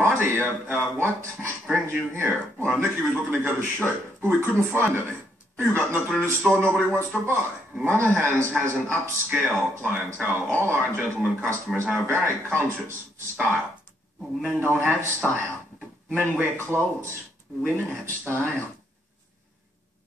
Monty, uh, uh, what brings you here? Well, Nicky was looking to get a shirt, but we couldn't find any. You got nothing in the store nobody wants to buy. Monahan's has an upscale clientele. All our gentlemen customers have very conscious style. Well, men don't have style. Men wear clothes. Women have style.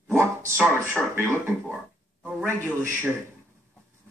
What sort of shirt are you looking for? A regular shirt.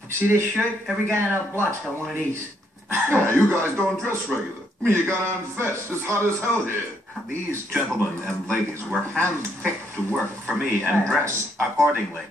See this shirt? Every guy in our block's got one of these. Yeah, you guys don't dress regular. I mean, you got on vests. It's hot as hell here. These gentlemen and ladies were handpicked to work for me and dress accordingly.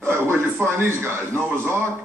Hey, where'd you find these guys? Noah's Ark?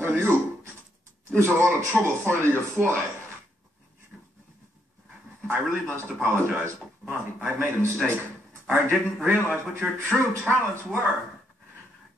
And you. There's a lot of trouble finding your fly. I really must apologize. Monty, I made a mistake. I didn't realize what your true talents were.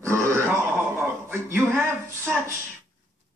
Oh, oh, oh. You have such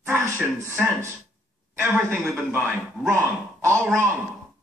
fashion sense. Everything we've been buying, wrong. All wrong.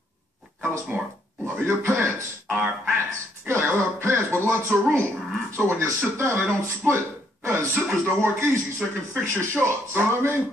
Tell us more. Well, your pants. Our pants. Yeah, I got pants with lots of room. Mm-hmm. So when you sit down, they don't split. And zippers don't work easy, so you can fix your shorts. You know what I mean?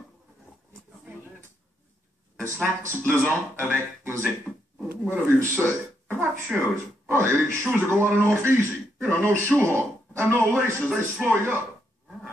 The slacks blouson avec le zip. Whatever you say. About shoes? Oh, need shoes that go on and off easy. You know, no shoehorn. And no laces. They slow you up.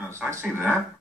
Yes, I see that.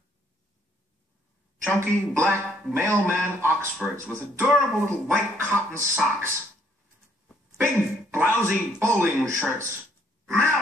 Chunky black mailman Oxfords with adorable little white cotton socks. Big blousy bowling shirts. Metal.